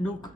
Look.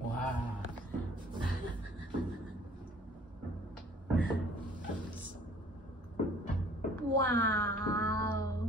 Wow. Wow.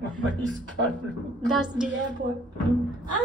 Mama is fun. That's the airport. Ah.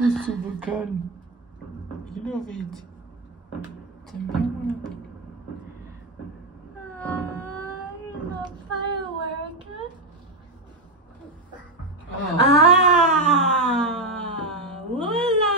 It's super fun. You love it. T'aimes bien mon ami? I love firework. Ah. Ah. Voila.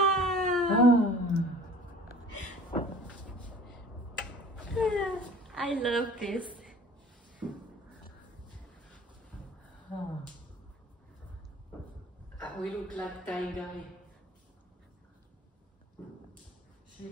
I love this. Ah, we look like Thai guy. C'est bien, mon chat. Hey, maman. Hey, maman. Hey, maman. Hey. Hey. Hey, maman. Hey, maman. Hey, maman. Hey. Hey.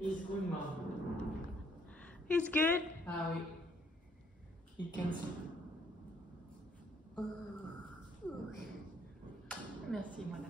He's good, mom. It's good. Oui. He can see. Merci, mon ami.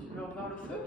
Tu veux revoir le feu?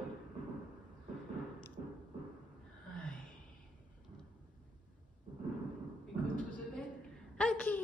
We go to the bed? Okay.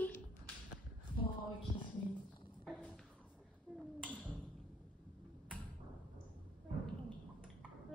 Oh, kiss me.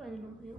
I love you.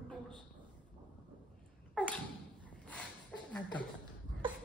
Attends.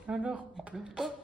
Alors, il pleut pas.